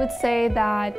would say that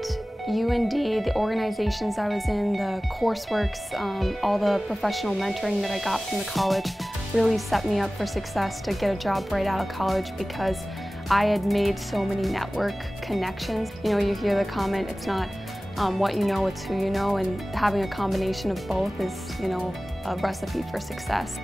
UND, the organizations I was in, the courseworks, um, all the professional mentoring that I got from the college really set me up for success to get a job right out of college because I had made so many network connections. You know, you hear the comment, it's not um, what you know, it's who you know, and having a combination of both is, you know, a recipe for success.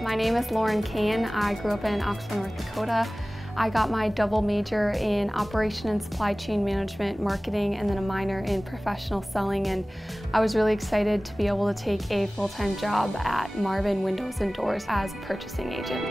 My name is Lauren Cain. I grew up in Oxford, North Dakota. I got my double major in operation and supply chain management, marketing, and then a minor in professional selling. And I was really excited to be able to take a full-time job at Marvin Windows and Doors as a purchasing agent.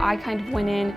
I kind of went in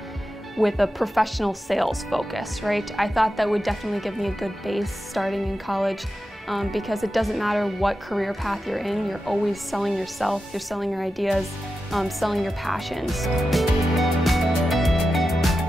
with a professional sales focus, right? I thought that would definitely give me a good base starting in college um, because it doesn't matter what career path you're in, you're always selling yourself, you're selling your ideas, um, selling your passions.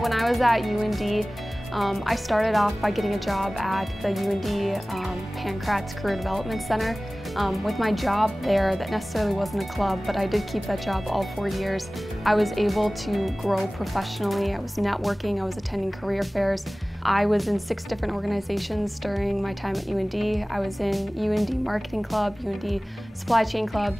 When I was at UND, um, I started off by getting a job at the UND um, Career Development Center. Um, with my job there, that necessarily wasn't a club, but I did keep that job all four years. I was able to grow professionally. I was networking, I was attending career fairs. I was in six different organizations during my time at UND. I was in UND Marketing Club, UND Supply Chain Club,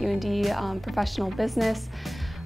UND um, Professional Business.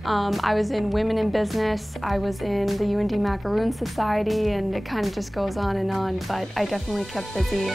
Um, I was in Women in Business, I was in the UND Macaroon Society, and it kind of just goes on and on, but I definitely kept busy.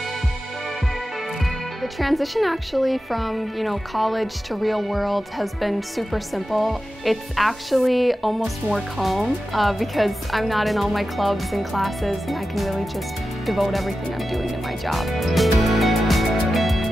Transition actually from, you know, college to real world has been super simple. It's actually almost more calm uh, because I'm not in all my clubs and classes and I can really just devote everything I'm doing to my job.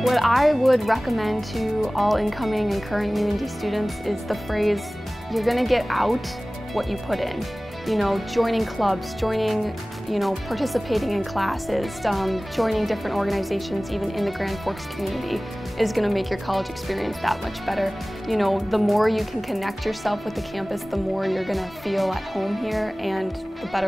What I would recommend to all incoming and current UND students is the phrase, you're gonna get out what you put in. You know, joining clubs, joining, you know, participating in classes, um, joining different organizations even in the Grand Forks community is gonna make your college experience that much better. You know, the more you can connect yourself with the campus, the more you're gonna feel at home here and the better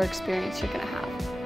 experience you're gonna have.